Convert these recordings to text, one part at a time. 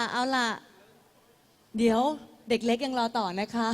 อะเอาล่ะ เดี๋ยวเด็กเล็กยังรอต่อนะคะ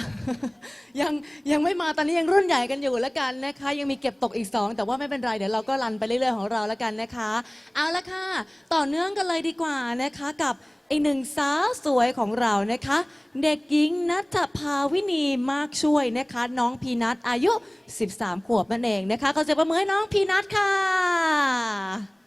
ยังยังไม่มาตอนนี้ยังรุ่นใหญ่กันอยู่แล้วกันนะคะ ยังมีเก็บตกอีกสองแต่ว่าไม่เป็นไรเดี๋ยวเราก็รันไปเรื่อยๆของเราแล้วกันนะคะ เอาละค่ะ ต่อเนื่องกันเลยดีกว่านะคะกับอีกหนึ่งสาวสวยของเรานะคะ เด็กหญิงนัทภาวินีมากช่วยนะคะ น้องพีนัทอายุ 13 ขวบนั่นเองนะคะขอเสียงประมือให้น้องพีนัทค่ะ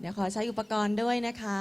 เดี๋ยวขอใช้อุปกรณ์ด้วยนะคะ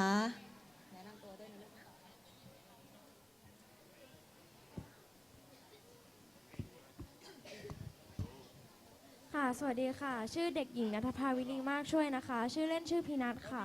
ค่ะ สวัสดีค่ะ ชื่อเด็กหญิงนัทภาวินีมากช่วยนะคะ ชื่อเล่นชื่อพีนัทค่ะ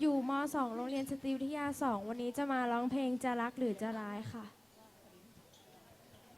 อยู่ม .2 โรงเรียนสตรีวิทยา 2 วันนี้จะมาร้องเพลงจะรักหรือจะร้ายค่ะ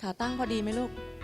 ขาตั้งพอดีไหมลูกกี่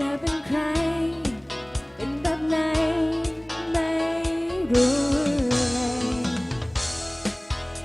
ธอเป็นใคร เป็นแบบไหน ไม่รู้เลย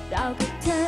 เรากับเธอ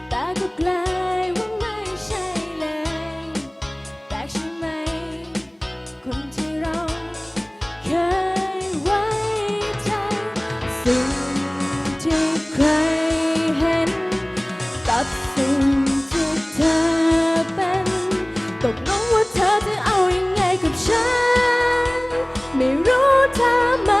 รู้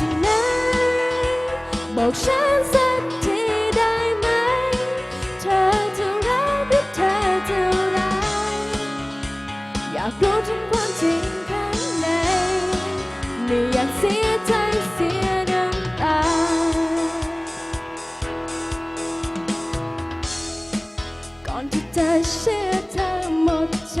เชื่อเธอหมดใจ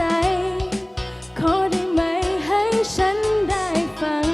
ขอได้ไหมให้ฉันได้ฟัง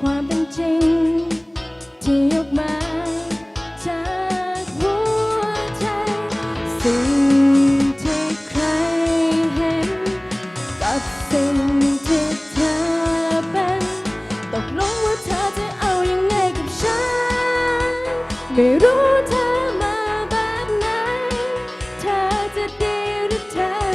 ความเป็นจริง ที่ยกมาจากหัวใจ สิ่งที่ใครเห็นกับสิ่ง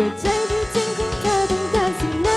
ว่าใจที่จริงของเธอต้องการสิ่งไหน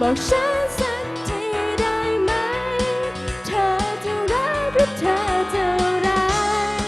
บอกฉันสักทีได้ไหม เธอจะรักหรือเธอจะร้าย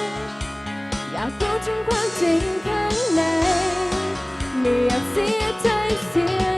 อยากรู้ถึงความจริงข้างในไม่อยากเสียใจเสีย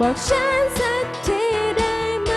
บอกฉันสักทีได้ไหม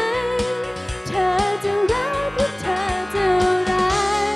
เธอจะรักหรือเธอจะร้าย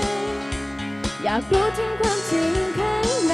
อยากรู้ถึงความจริงข้างใน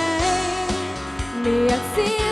ไม่อยากเสีย